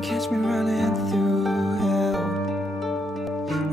can catch me running through hell.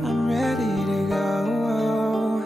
I'm ready to go.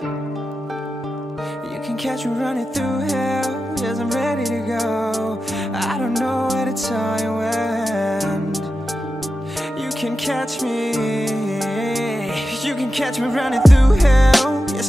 You can catch me running through hell. Yes, I'm ready to go. I don't know where the time went. You can catch me. You can catch me running through hell. Yes,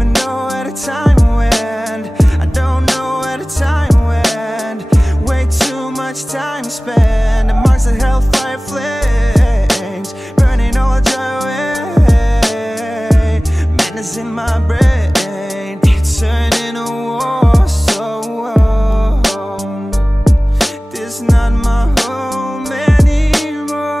This not my home anymore,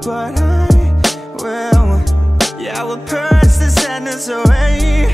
but I will. Yeah, I will the sadness away,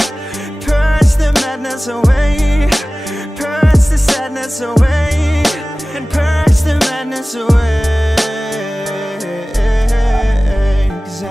the madness away, the sadness away, and the madness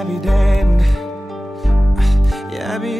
be damned, yeah, I be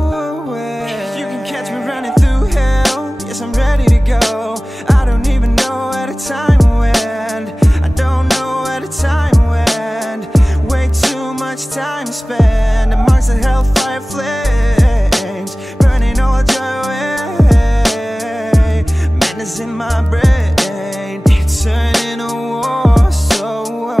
much time spent amongst the hellfire flames, burning all joy away. Madness in my brain, turning a war zone.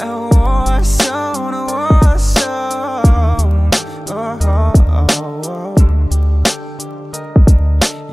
A war zone, a war zone. Oh, oh, oh.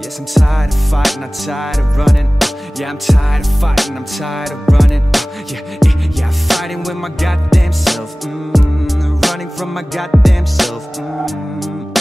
Yes, I'm tired of fighting, I'm tired of running. Yeah, I'm tired of fighting, I'm tired of running. Uh, yeah, yeah, yeah, fighting with my goddamn self. Mm, Running from my goddamn self. Mm.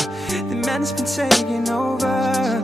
The madness been taking over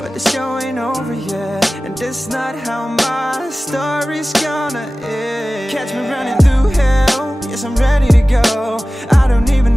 But the show ain't over yet. And this not how my story's gonna end. Catch me running through hell. Yes, I'm ready to go. I don't even